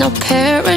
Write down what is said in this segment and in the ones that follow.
no parents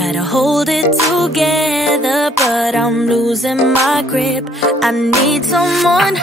Try to hold it together, but I'm losing my grip. I need someone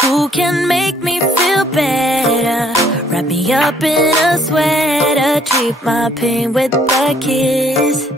who can make me feel better. Wrap me up in a sweater, treat my pain with a kiss.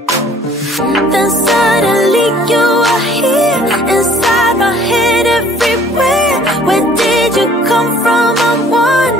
Then suddenly you are here inside my head everywhere. Where did you come from? I want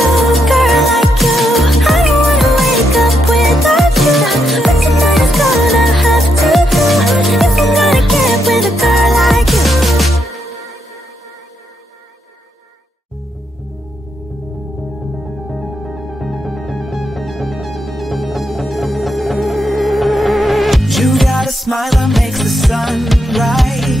smile makes the sun rise.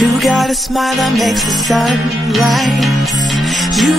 You got a smile that makes the sun rise. You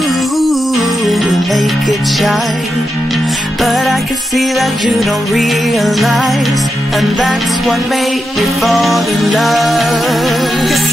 make it shine. But I can see that you don't realize. And that's what made me fall in love.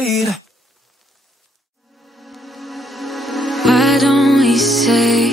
afraid. Why don't we say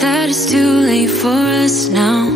that it's too late for us now?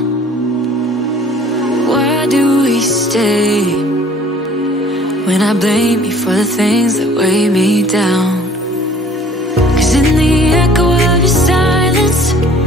Why do we stay when I blame you for the things that weigh me down? Cause in the echo of your silence.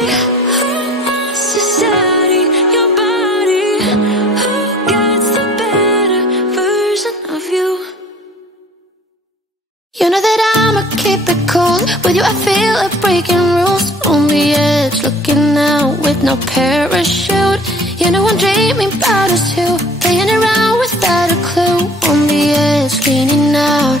out with no parachute. You know I'm dreaming about us two Playing around without a clue. On the edge, leaning out.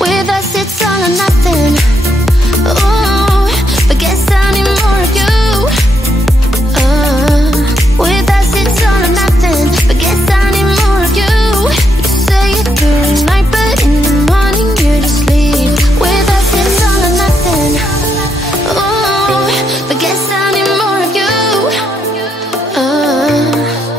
With us it's all or nothing. Oh, but guess I need